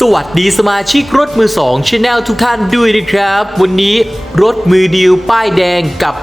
สวัสดีสมาชิกรถมือ2 Channel ทุกท่านด้วยนะครับ วันนี้รถมือเดียวป้ายแดงกับ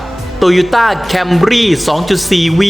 Toyota Camry 2.4V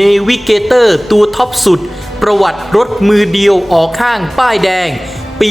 Navigator ตัวท็อปสุด ประวัติรถมือเดียวออกข้างป้ายแดง ปี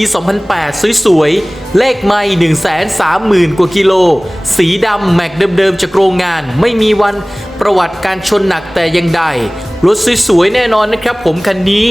2008 สวยๆ เลขไม่130,000 กว่ากิโล สีดำแม็กเดิมๆจากโรงงาน ไม่มีวันประวัติการชนหนักแต่ยังใด รถสวยๆแน่นอนนะครับผมคันนี้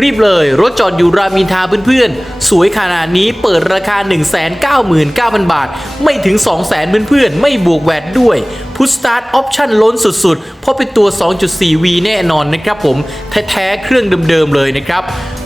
รีบเลยรถจอดอยู่รามินทาเพื่อนๆ สวยขนาดนี้เปิดราคา 199,000 บาท ไม่ถึง 200,000เพื่อนๆ ไม่บวกแวดด้วยพุ s สตาร์ทออปชั่นล้นสุดๆ เพราะเป็นตัว 2.4V แน่นอนนะครับผม แท้ๆ เครื่องเดิมๆ เลยนะครับ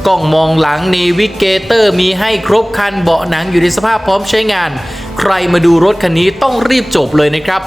กล้องมองหลัง Navigator มีให้ครบคันเบาะหนังอยู่ในสภาพพร้อมใช้งาน ใครมาดูรถคันนี้ต้องรีบจบเลยนะครับ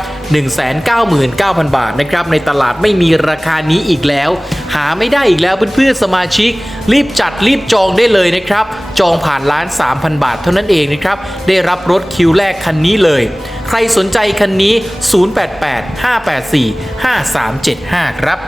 199,000 บาทนะครับ ในตลาดไม่มีราคานี้อีกแล้ว หาไม่ได้อีกแล้วเพื่อนๆสมาชิก รีบจัดรีบจองได้เลยนะครับ จองผ่านร้าน 3,000 บาทเท่านั้นเองนะครับ ได้รับรถคิวแรกคันนี้เลย ใครสนใจคันนี้ 088 584 5375 ครับ